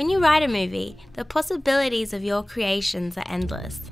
When you write a movie, the possibilities of your creations are endless.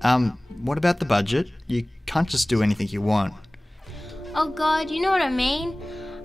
Um, what about the budget? You can't just do anything you want. Oh god, you know what I mean?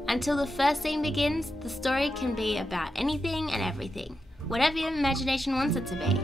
Until the first scene begins, the story can be about anything and everything, whatever your imagination wants it to be.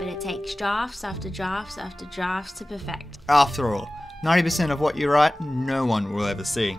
But it takes drafts after drafts after drafts to perfect. After all, 90% of what you write, no one will ever see.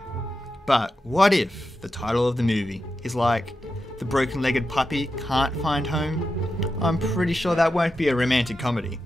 But what if the title of the movie is like The Broken Legged Puppy Can't Find Home? I'm pretty sure that won't be a romantic comedy.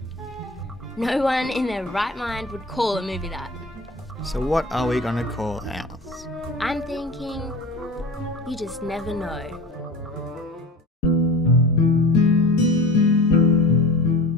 No one in their right mind would call a movie that. So, what are we gonna call ours? I'm thinking, you just never know.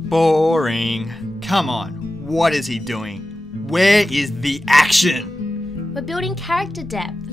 Boring. Come on, what is he doing? Where is the action? We're building character depth.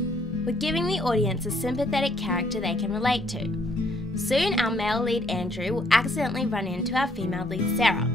We're giving the audience a sympathetic character they can relate to. Soon, our male lead Andrew will accidentally run into our female lead Sarah.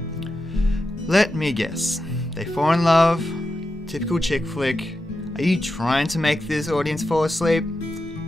Let me guess. They fall in love. Typical chick flick. Are you trying to make this audience fall asleep?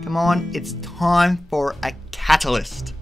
Come on, it's time for a catalyst.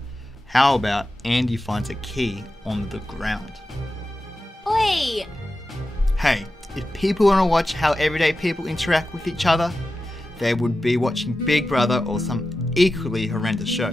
How about Andy finds a key on the ground? Oi! Hey, if people want to watch how everyday people interact with each other, they would be watching Big Brother or some equally horrendous show.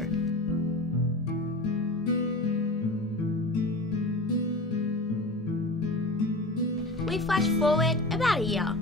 We flash forward about a year.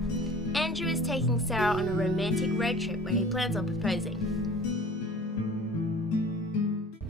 Andrew is taking Sarah on a romantic road trip where he plans on proposing.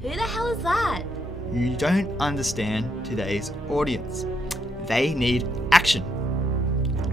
Who the hell is that? You don't understand today's audience. They need action.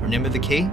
Remember the key?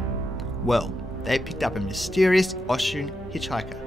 Well, they picked up a mysterious Austrian hitchhiker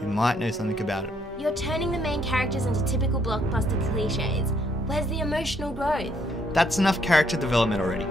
who might know something about it. You're turning the main characters into typical blockbuster cliches. Where's the emotional growth? That's enough character development already.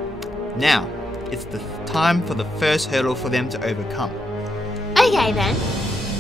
Now, it's the time for the first hurdle for them to overcome. Okay then.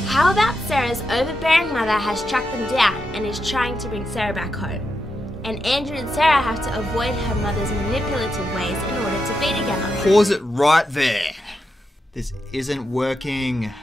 How about Sarah's overbearing mother has tracked them down and is trying to bring Sarah back home? And Andrew and Sarah have to avoid her mother's manipulative ways in order to be together. Pause it right there. This isn't working.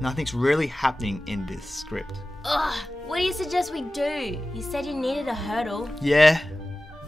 Nothing's really happening in this script. Ugh, what do you suggest we do? You said you needed a hurdle. Yeah,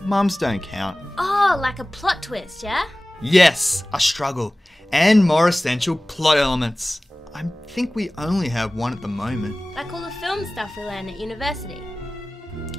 mums don't count. Oh, like a plot twist, yeah? Yes, a struggle, and more essential plot elements. I think we only have one at the moment. Like all the film stuff we learn at university.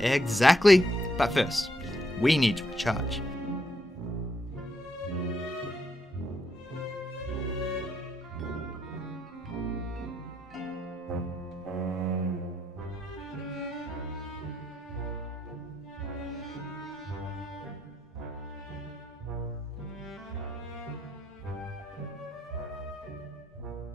Exactly. But first, we need to recharge.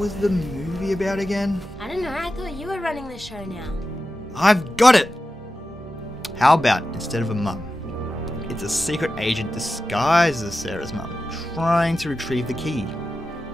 Was the movie about again? I don't know, I thought you were running the show now. I've got it! How about instead of a mum, it's a secret agent disguised as Sarah's mum, trying to retrieve the key.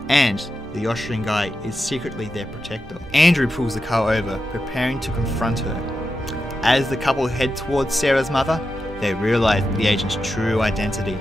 And the Austrian guy is secretly their protector. Andrew pulls the car over, preparing to confront her. As the couple head towards Sarah's mother, they realize the agent's true identity.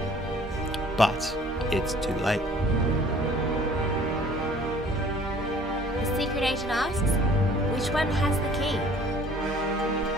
But it's too late. Secret agent asks, which one has the key?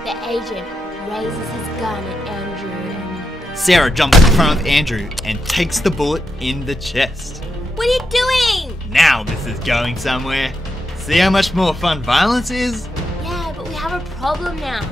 The agent raises his gun at Andrew and. Sarah jumps in front of Andrew and takes the bullet in the chest. What are you doing? Now this is going somewhere. See how much more fun violence is? Yeah, but we have a problem now.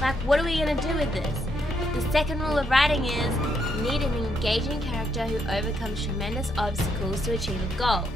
Like, what are we gonna do with this? The second rule of writing is you need an engaging character who overcomes tremendous obstacles to achieve a goal.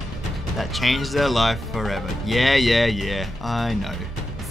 That changed their life forever. Yeah, yeah, yeah, I know.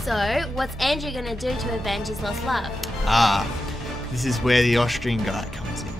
So, what's Andrew gonna do to avenge his lost love? Ah, this is where the Austrian guy comes in.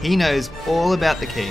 He knows all about the key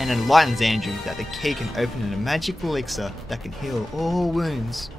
and enlightens Andrew that the key can open a magic elixir that can heal all wounds.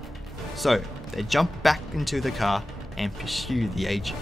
So, they jump back into the car and pursue the agent.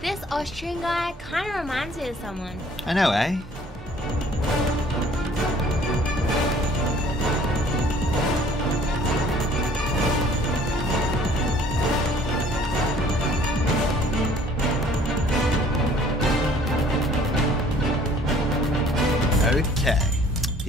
This Austrian guy kinda reminds me of someone. I know, eh?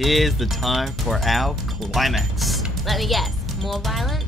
Here's the time for our climax. Let me guess, more violence?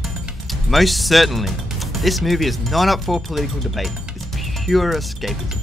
Most certainly, this movie is not up for political debate, it's pure escapism.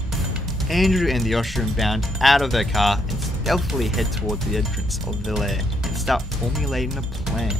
Andrew and the Austrian bound out of their car and stealthily head towards the entrance of the lair and start formulating a plan.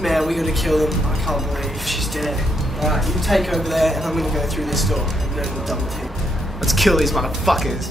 Man, we gotta kill them. I can't believe she's dead. Alright, you take over there and I'm gonna go through this door and go to the double team. Let's kill these motherfuckers.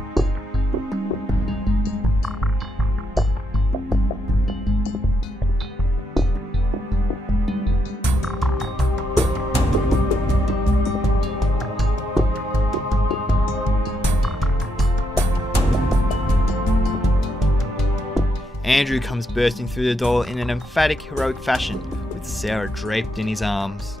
Andrew comes bursting through the door in an emphatic, heroic fashion, with Sarah draped in his arms.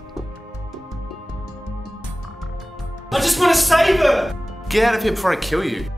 I just wanna save her! Get out of here before I kill you.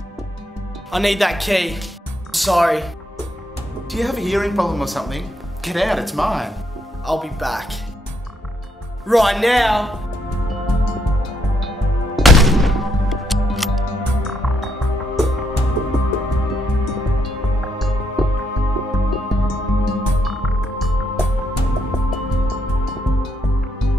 I need that key. Sorry, Do you have a hearing problem or something? Get out, it's mine. I'll be back. Right now!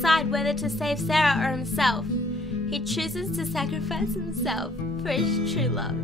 Decide whether to save Sarah or himself. He chooses to sacrifice himself for his true love.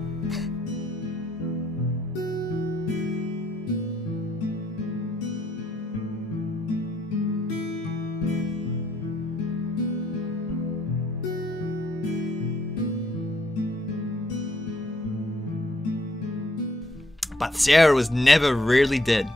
But Sarah was never really dead,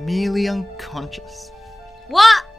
merely unconscious.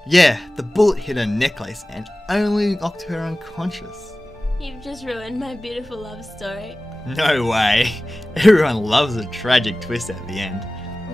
Yeah, the bullet hit her necklace and only knocked her unconscious. You've just ruined my beautiful love story. No way. Everyone loves a tragic twist at the end.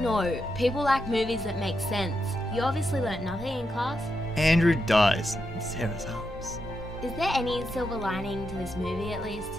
No, people like movies that make sense. You obviously learnt nothing in class. Andrew dies in Sarah's arms. Is there any silver lining to this movie at least?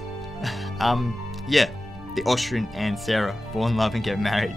Um, yeah, the Austrian and Sarah fall in love and get married.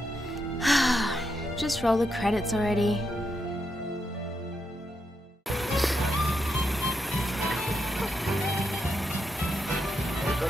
Just roll the credits already.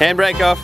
Handbrake off.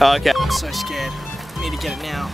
Oh, okay. I'm so scared. I need to get it now.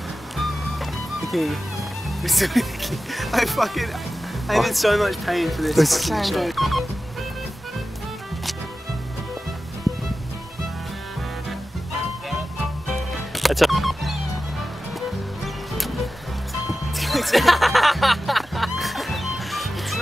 I fucking. I'm oh. in so much pain for this fucking shot. That's a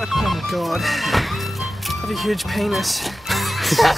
Oh my god. I have a huge penis. Dan,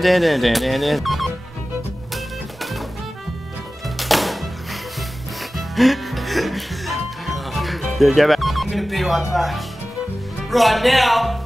dan, dan, dan, dan, dan. Yeah, go back. I'm gonna be right back. Right now.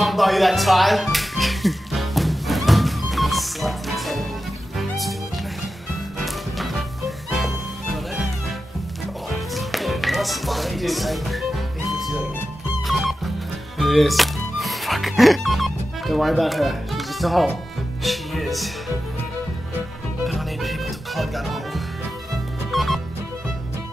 Mum buy you that tie? Slap the table. Let's do it. Got it? Oh, it's good. That's funny, dude. Who it is? Fuck. Don't worry about her. She's just a hole. She is. But I need people to plug that hole.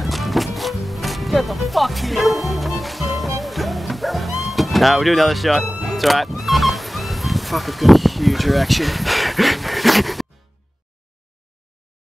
Get the fuck here. No, we'll do another shot. It's alright. Fuck, I've got a huge erection.